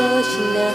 ก็ชนะ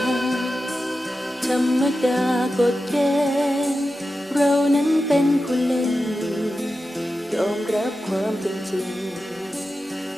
ธรรมดากฎเกณฑ์เรานั้นเป็นผู้เล่นยอมรับความเป็นจริง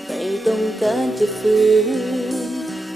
ไม่ต้องการจะฝืน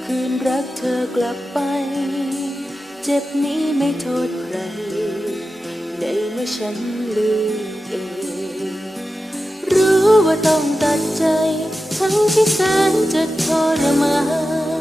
คืนรักเธอกลับไป เจ็บนี้ไม่โทษใคร ในเมื่อฉันลืมเอง รู้ว่าต้องตัดใจ ทั้งที่แสนจะทรมาน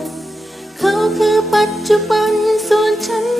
เขาคือปัจจุบันส่วนฉันนั้นเป็น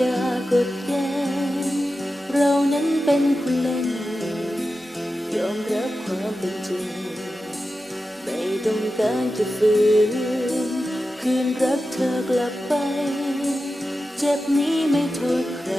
ดากดแย้งเรานั้นเป็นผู้เล่น ยอมรับความเป็นจริง ไม่ต้องการจะฝืน คืนรักเธอกลับไป เจ็บนี้ไม่โทษใคร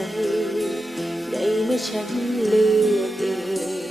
ในเมื่อฉันเลือกเอง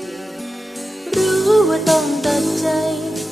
รู้ว่าต้องตัดใจ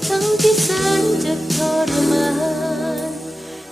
ทั้งที่แสนจะทรมาน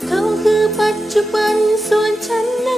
เขาคือปัจจุบันส่วนฉันนั้น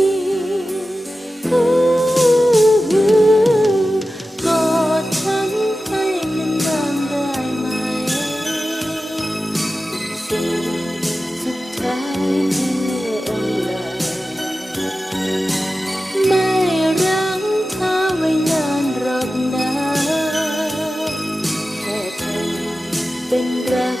ป็นรัก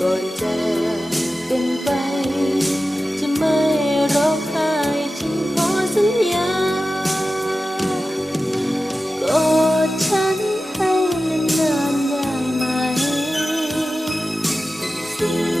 ก่อนจะเป็นไป จะไม่ร้องไห้ฉันขอสัญญากอดฉันให้นานๆได้ไหมสิ่ง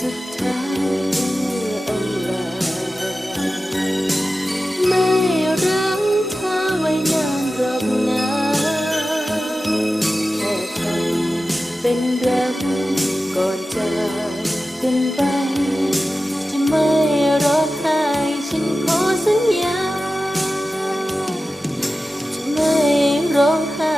สุดท้าย อนจะเป็นไป